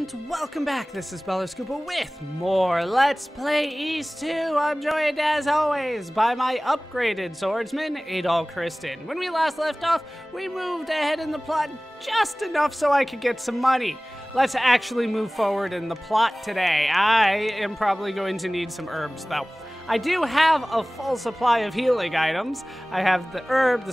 And welcome back. This is ballerscuba with more Let's Play Ys 2. I'm joined as always by my upgraded swordsman, Adol Christin. When we last left off, we moved ahead in the plot just enough so I could get some money. Let's actually move forward in the plot today. I am probably going to need some herbs though. I do have a full supply of healing items. I have the herb, the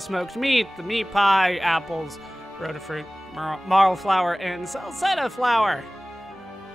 smoked meat, the meat pie, apples, Roda fruit, mar marl flower, and Celceta flower.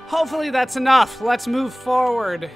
Hopefully that's enough. Let's move forward.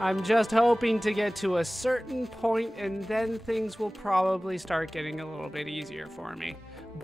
I'm just hoping to get to a certain point and then things will probably start getting a little bit easier for me.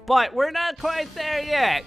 But we're not quite there yet.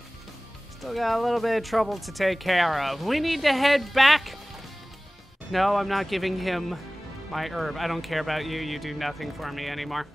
Still got a little bit of trouble to take care of. We need to head back. No, I'm not giving him my herb. I don't care about you. You do nothing for me anymore.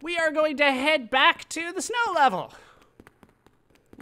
We are going to head back to the snow level.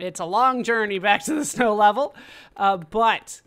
It's a long journey back to the snow level, uh, but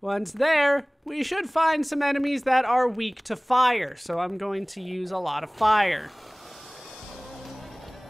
once there, we should find some enemies that are weak to fire, so I'm going to use a lot of fire.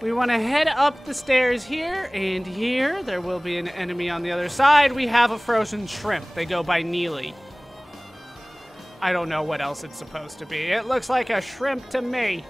We want to head up the stairs here, and here, there will be an enemy on the other side. We have a frozen shrimp. They go by Neely. I don't know what else it's supposed to be. It looks like a shrimp to me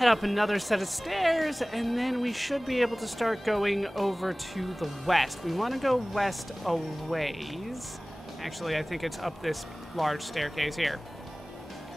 head up another set of stairs, and then we should be able to start going over to the west. We want to go west a ways. Actually, I think it's up this large staircase here.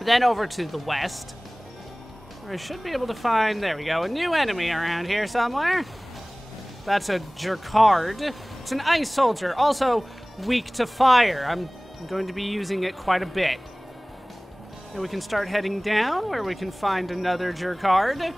Then over to the west, I should be able to find, there we go, a new enemy around here somewhere. That's a Jerkard. It's an ice soldier, also weak to fire. I'm going to be using it quite a bit. And we can start heading down where we can find another Jerkard.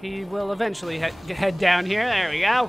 He will eventually he head down here. There we go.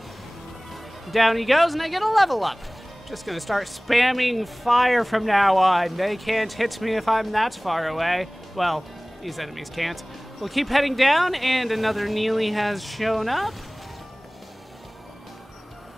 Down he goes, and I get a level up. Just gonna start spamming fire from now on. They can't hit me if I'm that far away. Well, these enemies can't. We'll keep heading down, and another Neely has shown up.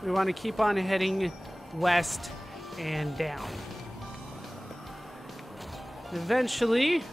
We want to keep on heading west and down. Eventually,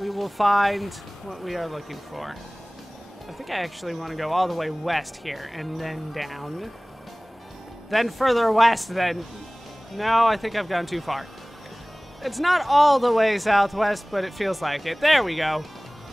we will find what we are looking for. I think I actually want to go all the way west here and then down. Then further west, then... No, I think I've gone too far. It's not all the way southwest, but it feels like it. There we go.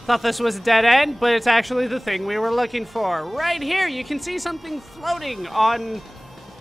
Thought this was a dead end, but it's actually the thing we were looking for. Right here, you can see something floating on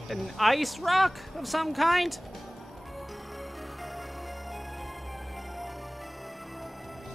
an ice rock of some kind.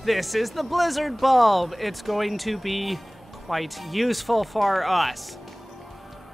This is the Blizzard Bulb. It's going to be quite useful for us.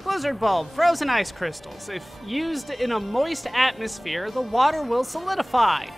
Blizzard Bulb, frozen ice crystals. If used in a moist atmosphere, the water will solidify.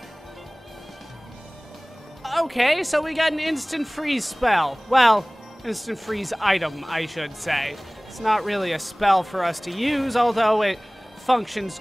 Okay, so we got an instant freeze spell. Well, instant freeze item, I should say. It's not really a spell for us to use, although it functions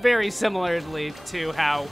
very similarly to how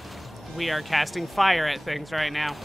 we are casting fire at things right now.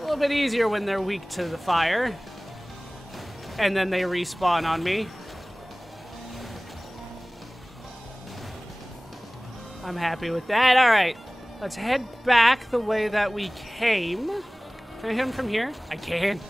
A little bit easier when they're weak to the fire. And then they respawn on me. I'm happy with that. All right, let's head back the way that we came. Can I hit him from here? I can.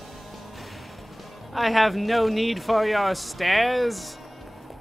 I have no need for your stairs.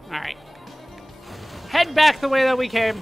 All right. Head back the way that we came.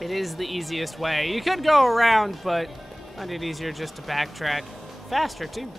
It is the easiest way. You could go around, but Find it easier just to backtrack. Faster, too.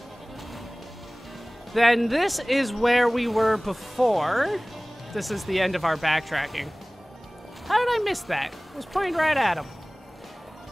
Then this is where we were before. This is the end of our backtracking. How did I miss that? I was pointing right at him.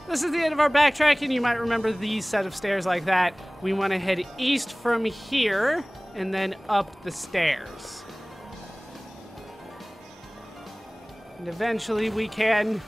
This is the end of our backtracking. You might remember these set of stairs like that. We want to head east from here and then up the stairs. And eventually we can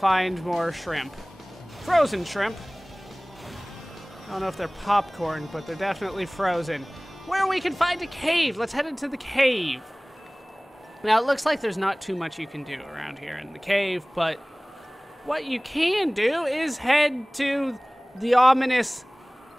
find more shrimp. Frozen shrimp. I don't know if they're popcorn, but they're definitely frozen. Where we can find a cave. Let's head into the cave. Now, it looks like there's not too much you can do around here in the cave, but what you can do is head to the ominous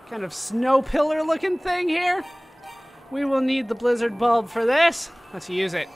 kind of snow pillar looking thing here. We will need the blizzard bulb for this. Let's use it.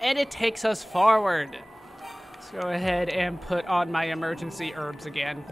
And it takes us forward. Let's go ahead and put on my emergency herbs again.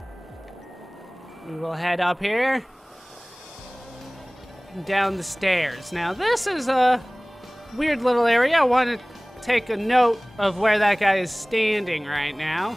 We will head up here. And down the stairs. Now, this is a weird little area. I want to take a note of where that guy is standing right now.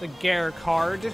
The Gare card.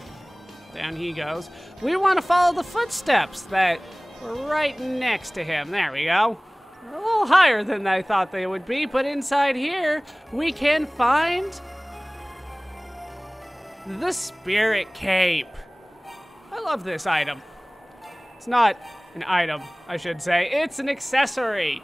Down he goes. We want to follow the footsteps that were right next to him. There we go. A little higher than I thought they would be, but inside here, we can find the Spirit Cape. I love this item. It's not an item, I should say. It's an accessory.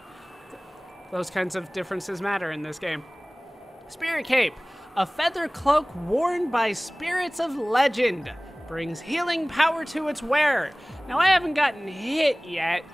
Those kinds of differences matter in this game. Spirit Cape, a feather cloak worn by spirits of legend, brings healing power to its wearer. Now, I haven't gotten hit yet,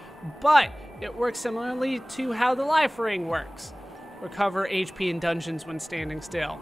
but it works similarly to how the life ring works. Recover HP in dungeons when standing still.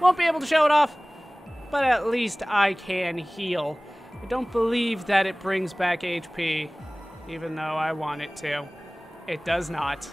Won't be able to show it off, but at least I can heal. I don't believe that it brings back HP, even though I want it to. It does not.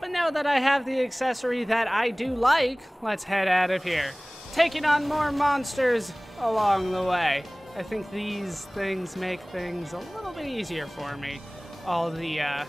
But now that I have the accessory that I do like, let's head out of here. Taking on more monsters along the way. I think these things make things a little bit easier for me. All the uh,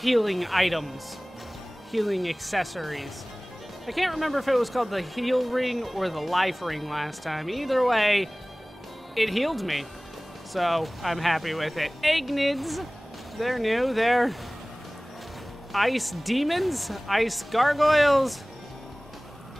healing items, healing accessories. I can't remember if it was called the heal ring or the life ring last time. Either way, it healed me. So I'm happy with it. Aegnids, they're new. They're ice demons, ice gargoyles.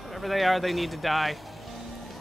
Whatever they are, they need to die.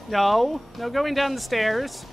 No, no going down the stairs.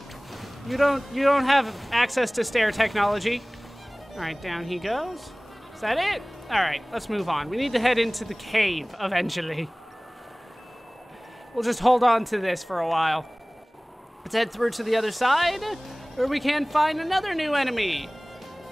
You don't you don't have access to stair technology. All right, down he goes. Is that it? All right, let's move on. We need to head into the cave eventually. We'll just hold on to this for a while. Let's head through to the other side, where we can find another new enemy.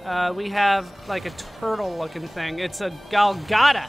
Uh, we have like a turtle-looking thing. It's a Galgata.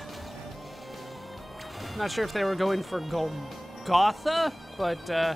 Not sure if they were going for Golgotha, but uh,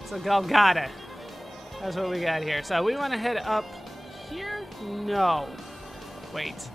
it's a Galgata. That's what we got here. So we want to head up here? No. Wait.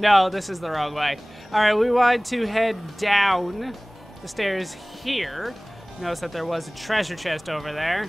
No, this is the wrong way. All right, we want to head down the stairs here. Notice that there was a treasure chest over there.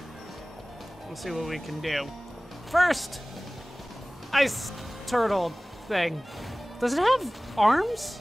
We'll see what we can do. First, ice turtle thing. Does it have arms?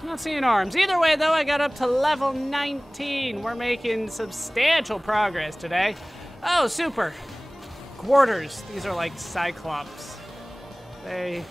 I'm not seeing arms. Either way, though, I got up to level 19. We're making substantial progress today. Oh, super. Quarters. These are like Cyclops. They,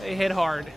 they hit hard.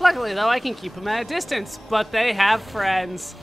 Luckily, though, I can keep them at a distance, but they have friends.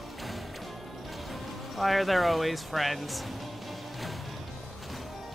Why are there always friends?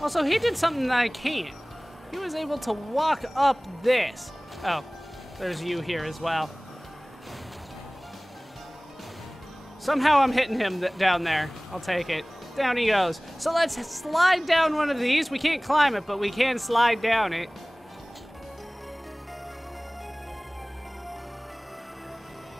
Also, he did something that I can't. He was able to walk up this. Oh, there's you here as well. Somehow I'm hitting him th down there. I'll take it. Down he goes. So let's slide down one of these. We can't climb it, but we can slide down it.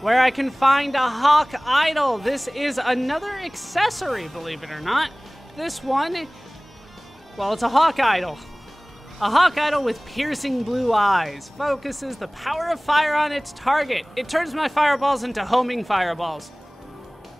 Where I can find a hawk idol. This is another accessory, believe it or not. This one, well, it's a hawk idol. A hawk idol with piercing blue eyes focuses the power of fire on its target. It turns my fireballs into homing fireballs.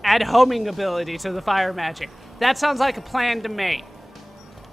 Add homing ability to the fire magic. That sounds like a plan to me.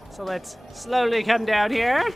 So let's slowly come down here.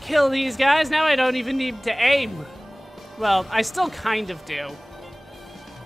Kill these guys. Now I don't even need to aim. Well, I still kind of do.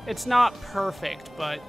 It's not perfect, but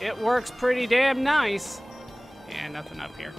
it works pretty damn nice. And nothing up here.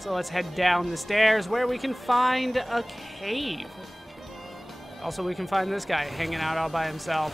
So let's head down the stairs where we can find a cave. Also, we can find this guy hanging out all by himself.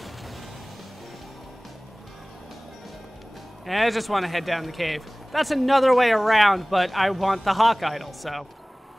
And I just want to head down the cave. That's another way around, but I want the Hawk Idol, so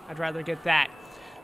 I'd rather get that.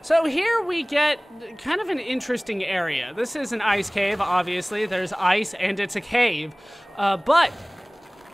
So here we get kind of an interesting area. This is an ice cave, obviously. There's ice and it's a cave. Uh, but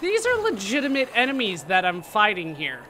these are legitimate enemies that I'm fighting here.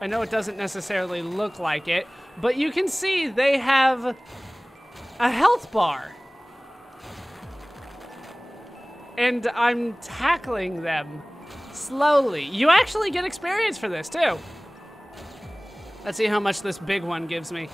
I know it doesn't necessarily look like it, but you can see they have a health bar. And I'm tackling them slowly. You actually get experience for this, too. Let's see how much this big one gives me.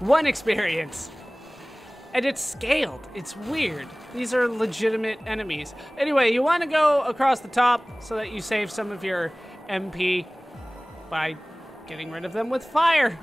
One experience. And it's scaled. It's weird. These are legitimate enemies. Anyway, you want to go across the top so that you save some of your MP by getting rid of them with fire.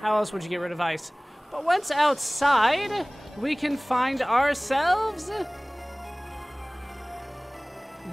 How else would you get rid of ice? But once outside, we can find ourselves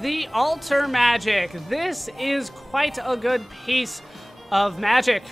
the altar magic. This is quite a good piece of magic.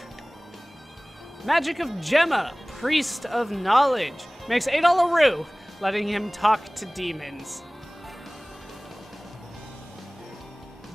Magic of Gemma, priest of knowledge, makes Adol a Roo, letting him talk to demons.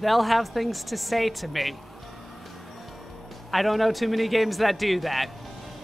They'll have things to say to me. I don't know too many games that do that.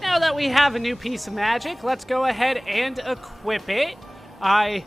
Now that we have a new piece of magic, let's go ahead and equip it. I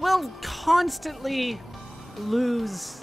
will constantly lose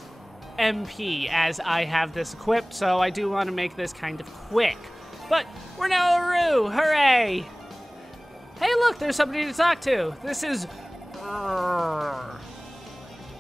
MP as I have this equipped, so I do want to make this kind of quick. But we're now Aru! Hooray! Hey, look, there's somebody to talk to. This is. Ur.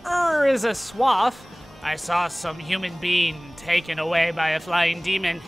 Ur is a swath. I saw some human being taken away by a flying demon.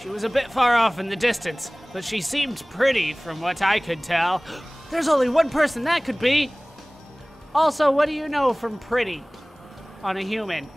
She was a bit far off in the distance, but she seemed pretty from what I could tell. There's only one person that could be. Also, what do you know from pretty on a human?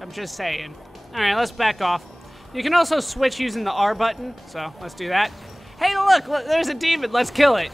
I'm just saying. All right, let's back off. You can also switch using the R button, so let's do that. Hey, look, look there's a demon. Let's kill it.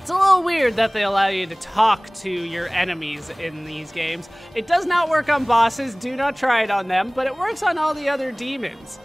It's a little weird that they allow you to talk to your enemies in these games. It does not work on bosses, do not try it on them, but it works on all the other demons.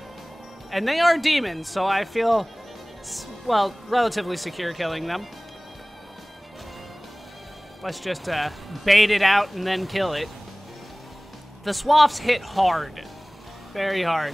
And they are demons, so I feel, well, relatively secure killing them. Let's just uh, bait it out and then kill it. The swaths hit hard. Very hard.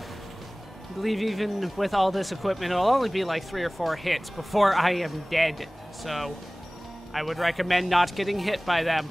I believe even with all this equipment, it'll only be like three or four hits before I am dead. So I would recommend not getting hit by them.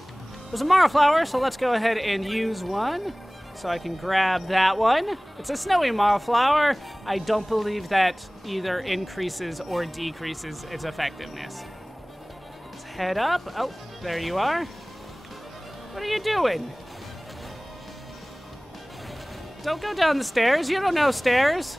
There's a Mara flower, so let's go ahead and use one. So I can grab that one. It's a snowy Mara flower. I don't believe that either increases or decreases its effectiveness. Let's head up. Oh, there you are. What are you doing? Don't go down the stairs. You don't know stairs.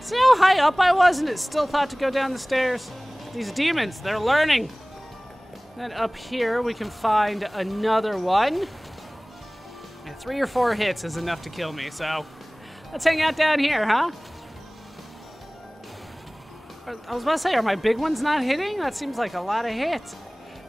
See how high up I was and it still thought to go down the stairs? These demons, they're learning. Then up here, we can find another one. And three or four hits is enough to kill me, so let's hang out down here, huh? I was about to say, are my big ones not hitting? That seems like a lot of hits.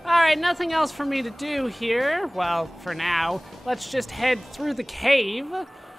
All right, nothing else for me to do here. Well, for now. Let's just head through the cave.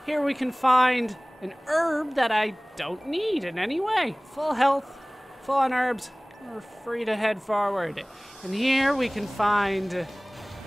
Here we can find an herb that I don't need in any way. Full health, full on herbs. We're free to head forward. And here we can find a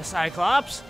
Cyclops.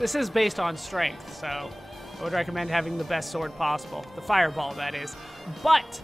This is based on strength, so I would recommend having the best sword possible. The fireball, that is. But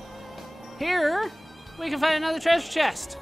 here we can find another treasure chest.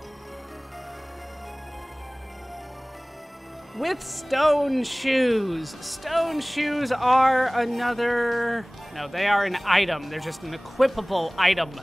With stone shoes. Stone shoes are another... No, they are an item. They're just an equipable item.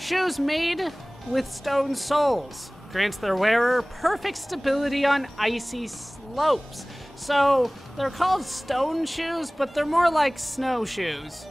Shoes made with stone soles. Grants their wearer perfect stability on icy slopes. So they're called stone shoes, but they're more like snow shoes.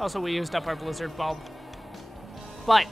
Also, we used up our blizzard bulb. But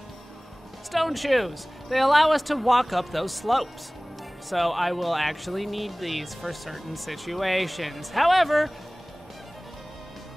stone shoes, they allow us to walk up those slopes. So I will actually need these for certain situations. However,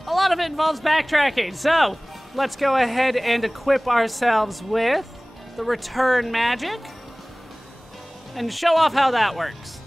a lot of it involves backtracking. So let's go ahead and equip ourselves with the return magic and show off how that works.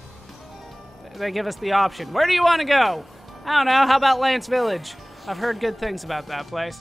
They give us the option. Where do you want to go? I don't know. How about Lance Village? I've heard good things about that place.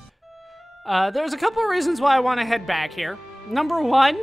Uh, there's a couple of reasons why I want to head back here. Number one,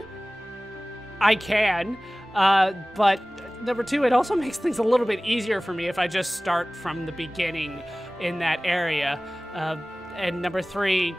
I can, uh, but number two, it also makes things a little bit easier for me if I just start from the beginning in that area. Uh, and number three,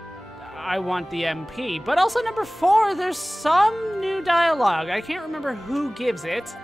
I want the MP. But also number four, there's some new dialogue. I can't remember who gives it.